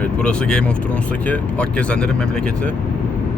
Evet burası Game of Thrones'taki Ak memleketi.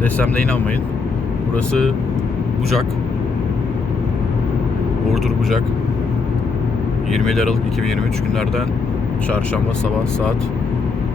Desem de inanmayın. Burası Bucak. Burdur Bucak. 27 Aralık 2023 günlerden çarşamba sabah saat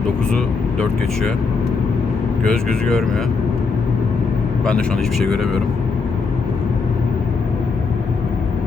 9'u 4 geçiyor. Göz gözü görmüyor. Ben de şu an hiçbir şey göremiyorum.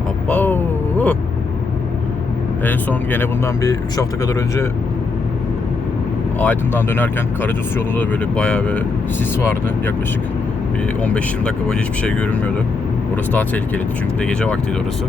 Hoppa! En son gene bundan bir 3 hafta kadar önce Aydın'dan dönerken Karacasu yolunda böyle bayağı bir sis vardı. Yaklaşık bir 15-20 dakika boyunca hiçbir şey görünmüyordu. Orası daha tehlikeliydi çünkü de gece vaktiydi orası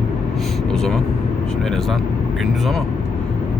o zaman. Şimdi en azından gündüz ama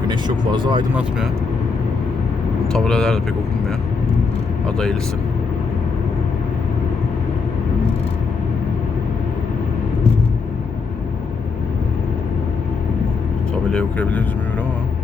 güneş çok fazla aydınlatmıyor. Tabelalar da pek okunmuyor. Adı hayırlısı. Tabelayı okuyabilir miyiz bilmiyorum ama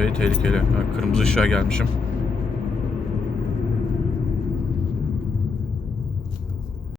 epey tehlikeli. Kırmızı ışığa gelmişim.